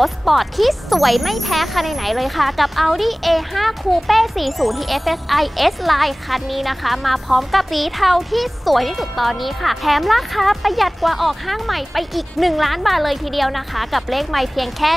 รถสปอร์ตที่สวยไม่แพ้คันไหนๆเลยค่ะ กับ Audi A5 Coupe 40 TFSI S Line คันนี้นะคะ มาพร้อมกับสีเทาที่สวยที่สุดตอนนี้ค่ะ แถมราคาประหยัดกว่าออกห้างใหม่ไปอีก 1 ล้านบาทเลยทีเดียวนะคะ กับเลขไมล์เพียงแค่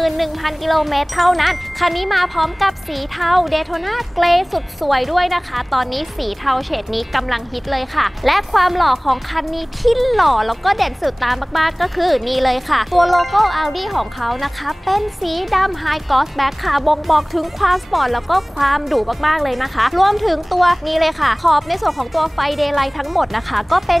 11,000 กิโลเมตรเท่านั้น คันนี้มาพร้อมกับสีเทาเดโ t นาเกรสุดสวยด้วยนะคะ ตอนนี้สีเทาเฉดนี้กำลังฮิตเลยค่ะ และความหล่อของคันนี้ที่หล่อแล้วก็เด่นสะดุดตามากๆก็คือนี่เลยค่ะ ตัวโลโก้ Audi ของเขานะคะเป็นสีดำ High Gloss Black ค่ะ บ่งบอกถึงความสปอร์ตแล้วก็ความดุมากๆเลยนะคะ รวมถึงตัวนี้เลยค่ะ ขอบในส่วนของตัวไฟ daylight ทั้งหมดนะคะ ก็เป็น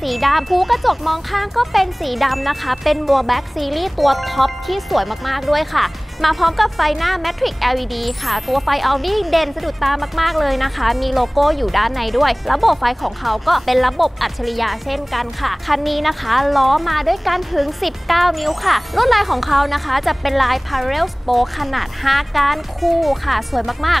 สีดำหูกระจกมองข้างก็เป็นสีดำนะคะ เป็นตัว Black Series ตัวท็อปที่สวยมากๆด้วยค่ะ มาพร้อมกับไฟหน้า Matrix LED ค่ะ ตัวไฟ Audi เด่นสะดุดตามาก ๆ เลยนะคะ มีโลโก้อยู่ด้านในด้วย ระบบไฟของเขาก็เป็นระบบอัจฉริยะเช่นกันค่ะ คันนี้นะคะล้อมาด้วยกันถึง 19 นิ้วค่ะ ลวดลายของเขานะคะจะเป็นลาย Parallel Spoke ขนาด 5 ก้านคู่ค่ะ สวยมาก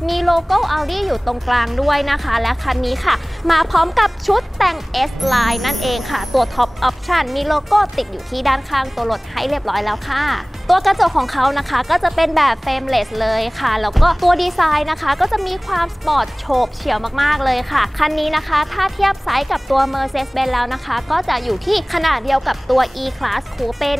ๆ มีโลโก้ Audi อยู่ตรงกลางด้วยนะคะ และคันนี้ค่ะ มาพร้อมกับชุดแต่ง S Line นั่นเองค่ะ ตัว Top Option มีโลโก้ติดอยู่ที่ด้านข้างตัวรถให้เรียบร้อยแล้วค่ะตัวกระจกของเขานะคะก็จะเป็นแบบ frameless เลยค่ะ แล้วก็ตัวดีไซน์นะคะ ก็จะมีความสปอร์ตโฉบเฉี่ยวมากๆเลยค่ะ คันนี้นะคะถ้าเทียบไซส์กับตัว Mercedes-Benz แล้วนะคะ ก็จะอยู่ที่ขนาดเดียวกับตัว E-Class Coupe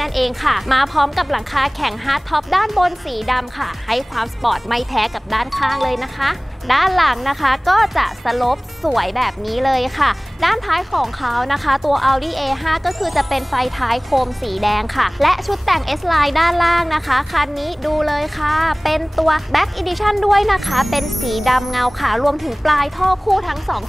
นั่นเองค่ะ มาพร้อมกับหลังคาแข็ง hardtop ด้านบนสีดำค่ะ ให้ความสปอร์ตไม่แพ้กับด้านข้างเลยนะคะ ด้านหลังนะคะก็จะสลบสวยแบบนี้เลยค่ะ ด้านท้ายของเขานะคะ ตัว Audi A5 ก็คือจะเป็นไฟท้ายโคมสีแดงค่ะ และชุดแต่ง S Line ด้านล่างนะคะ คันนี้ดูเลยค่ะ เป็นตัว Back Edition ด้วยนะคะ เป็นสีดำเงาค่ะ รวมถึงปลายท่อคู่ทั้งสอง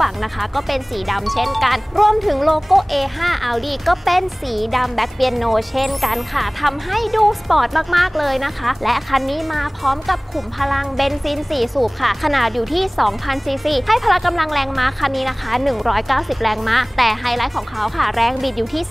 ฝั่งนะคะ ก็เป็นสีดำเช่นกัน รวมถึงโลโก้ A5 Audi ก็เป็นสีดำ Back Piano เช่นกันค่ะทำให้ดูสปอร์ตมากๆเลยนะคะ และคันนี้มาพร้อมกับขุมพลังเบนซิน 4 สูบค่ะ ขนาดอยู่ที่ 2,000ซีซีให้พละกำลังแรงม้าคันนี้นะคะ 190แรงม้า แต่ไฮไลท์ของเขาค่ะ แรงบิดอยู่ที่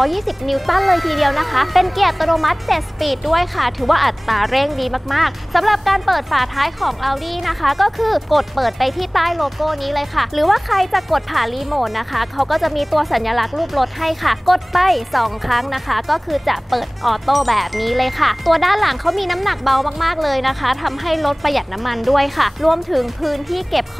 320 นิวตันเลยทีเดียวนะคะ เป็นเกียร์อัตโนมัติ 7 speed ด้วยค่ะ ถือว่าอัตราเร่งดีมากๆสำหรับการเปิดฝาท้ายของ Audi นะคะ ก็คือกดเปิดไปที่ใต้โลโก้นี้เลยค่ะ หรือว่าใครจะกดผ่านรีโมทนะคะ เขาก็จะมีตัวสัญลักษณ์รูปรถให้ค่ะ กดไป 2 ครั้งนะคะ ก็คือจะเปิดออโต้แบบนี้เลยค่ะ ตัวด้านหลังเขามีน้ำหนักเบามากๆเลยนะคะทำให้ลดประหยัดน้ำมันด้วยค่ะ รวมถึงพื้นที่เก็บข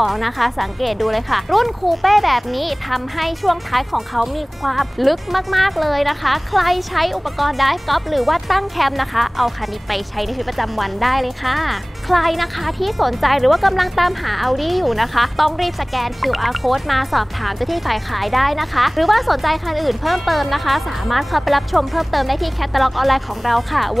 องนะคะ สังเกตดูเลยค่ะ รุ่นคูเป้แบบนี้ทำให้ช่วงท้ายของเขามีความลึกมาก ๆ เลยนะคะ ใครใช้อุปกรณ์ drive กอล์ฟหรือว่าตั้งแคมป์นะคะ เอาคันนี้ไปใช้ในชีวิตประจำวันได้เลยค่ะใครนะคะที่สนใจหรือว่ากำลังตามหา Audi อยู่นะคะ ต้องรีบสแกน QR code มาสอบถามเจ้าหน้าที่ฝ่ายขายได้นะคะ หรือว่าสนใจคันอื่นเพิ่มเติมนะคะ สามารถเข้าไปรับชมเพิ่มเติมได้ที่แคตตาล็อกออนไลน์ของเราค่ะ w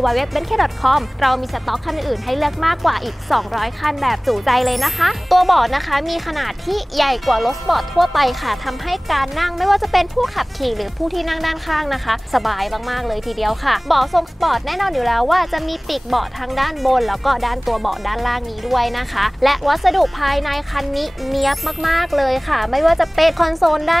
w w b e n k e c o m เรามีสต็อกคันอื่นให้เลือกมากกว่าอีก 200 คันแบบจุใจเลยนะคะ ตัว body นะคะมีขนาดที่ใหญ่กว่ารถสปอร์ตทั่วไปค่ะทำให้การนั่งไม่ว่าจะเป็นผู้ขับขี่หรือผู้ที่นั่งด้านข้างนะคะ สบายมากๆเลยทีเดียวค่ะเบาะทรงสปอร์ตแน่นอนอยู่แล้วว่าจะมีปีกเบาะทางด้านบน แล้วก็ด้านตัวเบาะด้านล่างนี้ด้วยนะคะ และวัสดุภายในคันนี้เนียบมากๆเลยค่ะ ไม่ว่าจะเป็นคอนโซลด้า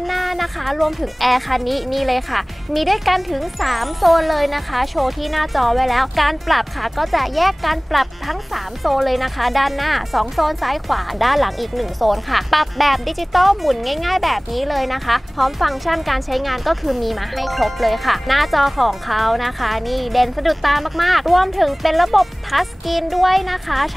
นหน้านะคะ รวมถึงแอร์คันนี้นี่เลยค่ะ มีด้วยกันถึง 3 โซนเลยนะคะ โชว์ที่หน้าจอไว้แล้ว การปรับค่ะก็จะแยกการปรับทั้ง 3 โซนเลยนะคะ ด้านหน้า 2 โซนซ้ายขวาด้านหลังอีก 1 โซนค่ะ ปรับแบบดิจิตอลหมุนง่าย ๆ แบบนี้เลยนะคะ พร้อมฟังก์ชันการใช้งานก็คือมีมาให้ครบเลยค่ะ หน้าจอของเขานะคะ นี่เด่นสะดุดตามากๆ รวมถึงเป็นระบบ touchscreen ด้วยนะคะใ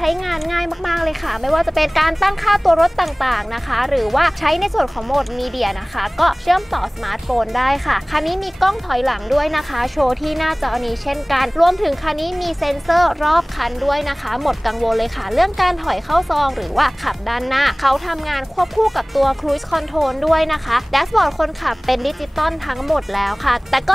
ช้งานง่ายมากๆเลยค่ะ ไม่ว่าจะเป็นการตั้งค่าตัวรถต่างๆนะคะ หรือว่าใช้ในส่วนของโหมด media นะคะ ก็เชื่อมต่อสมาร์ทโฟนได้ค่ะคันนี้มีกล้องถอยหลังด้วยนะคะ โชว์ที่หน้าจอนี้เช่นกัน รวมถึงคันนี้มีเซ็นเซอร์รอบคันด้วยนะคะ หมดกังวลเลยค่ะ เรื่องการถอยเข้าซอง หรือว่าขับด้านหน้า เขาทำงานควบคู่กับตัว Cruise Control ด้วยนะคะแดชบอร์ดคนขับเป็นดิจิตอลทั้งหมดแล้วค่ะ แต่ก็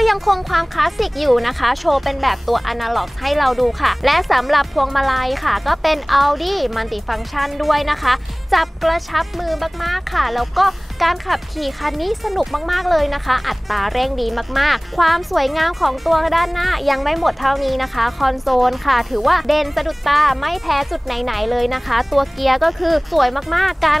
ยังคงความคลาสสิกอยู่นะคะ โชว์เป็นแบบตัวอนาล็อกให้เราดูค่ะ และสำหรับพวงมาลัยค่ะก็เป็น Audi Multifunction ด้วยนะคะ จับกระชับมือมากๆค่ะ แล้วก็ การขับขี่คันนี้สนุกมากๆเลยนะคะ อัตราเร่งดีมากๆ ความสวยงามของตัวด้านหน้ายังไม่หมดเท่านี้นะคะ คอนโซลค่ะ ถือว่าเด่นสะดุดตาไม่แพ้จุดไหนๆเลยนะคะ ตัวเกียร์ก็คือสวยมากๆ การ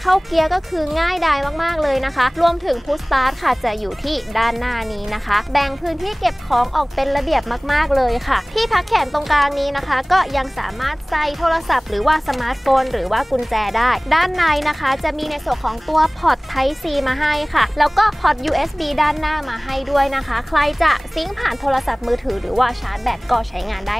เข้าเกียร์ก็คือง่ายดายมากๆเลยนะคะ รวมถึงพุชสตาร์ทค่ะจะอยู่ที่ด้านหน้านี้นะคะ แบ่งพื้นที่เก็บของออกเป็นระเบียบมากๆเลยค่ะ ที่พักแขนตรงกลางนี้นะคะ ก็ยังสามารถใส่โทรศัพท์หรือว่าสมาร์ทโฟน หรือว่ากุญแจได้ ด้านในนะคะ จะมีในส่วนของตัวพอร์ต Type C มาให้ค่ะ แล้วก็พอร์ต USB ด้านหน้ามาให้ด้วยนะคะ ใครจะ sync ผ่านโทรศัพท์มือถือหรือว่าชาร์จแบตก็ใช้งานได้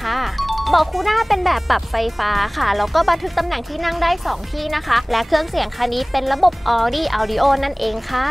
ค่ะเบาะคู่หน้าเป็นแบบปรับไฟฟ้าค่ะ แล้วก็บันทึกตำแหน่งที่นั่งได้ 2 ที่นะคะ และเครื่องเสียงคันนี้เป็นระบบ Audi Audio นั่นเองค่ะ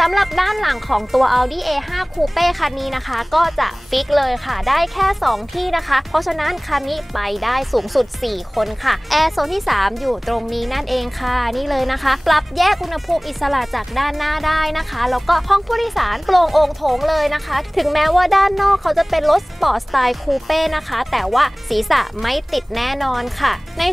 สำหรับด้านหลังของตัว Audi A5 Coupe คันนี้นะคะ ก็จะ fix เลยค่ะ ได้แค่ 2 ที่นะคะ เพราะฉะนั้นคันนี้ไปได้สูงสุด 4 คนค่ะ แอร์โซนที่ 3 อยู่ตรงนี้นั่นเองค่ะ นี่เลยนะคะ ปรับแยกอุณหภูมิอิสระจากด้านหน้าได้นะคะ แล้วก็ห้องผู้โดยสารโปร่งโองโถงเลยนะคะ ถึงแม้ว่าด้านนอกเขาจะเป็นรถสปอร์ตสไตล์คูเป้นะคะ แต่ว่าศีรษะไม่ติดแน่นอนค่ะ ใน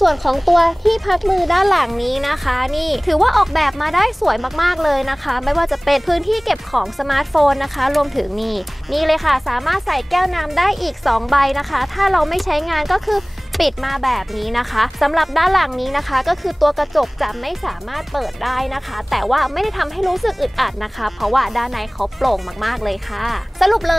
ส่วนของตัวที่พักมือด้านหลังนี้นะคะ นี่ถือว่าออกแบบมาได้สวยมากๆเลยนะคะ ไม่ว่าจะเป็นพื้นที่เก็บของสมาร์ทโฟนนะคะ รวมถึงนี่นี่เลยค่ะ สามารถใส่แก้วน้ำได้อีก 2 ใบนะคะ ถ้าเราไม่ใช้งานก็คือ ปิดมาแบบนี้นะคะสำหรับด้านหลังนี้นะคะ ก็คือตัวกระจกจะไม่สามารถเปิดได้นะคะ แต่ว่าไม่ได้ทำให้รู้สึกอึดอัดนะคะ เพราะว่าด้านในเขาโปร่งมากๆเลยค่ะ สรุปเล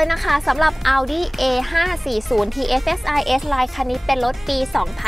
ยนะคะสำหรับ Audi A540 TFSI S Line คันนี้เป็นรถปี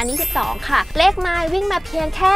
2022 ค่ะ เลขไมล์วิ่งมาเพียงแค่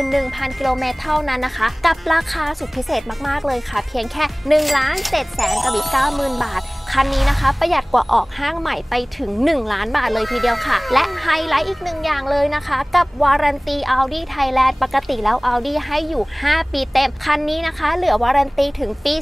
11,000 กิโลเมตรเท่านั้นนะคะ กับราคาสุดพิเศษมากๆเลยค่ะ เพียงแค่1ล้าน7แสนกับอีก90,000 บาท คันนี้นะคะ ประหยัดกว่าออกห้างใหม่ไปถึง 1 ล้านบาทเลยทีเดียวค่ะ และไฮไลท์อีกหนึ่งอย่างเลยนะคะ กับวารันตี Audi Thailand ปกติแล้ว Audi ให้อยู่ 5 ปีเต็ม คันนี้นะคะ เหลือวารันตีถึงปี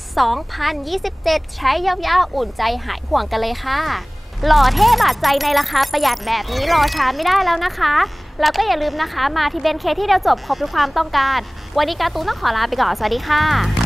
2027 ใช้ยาวๆ อุ่นใจหายห่วงกันเลยค่ะ หล่อเท่บาดใจในราคาประหยัดแบบนี้รอช้าไม่ได้แล้วนะคะแล้วก็อย่าลืมนะคะ มาที่เบนเคที่เดียวจบครบทุกความต้องการ วันนี้การ์ตูนต้องขอลาไปก่อน สวัสดีค่ะ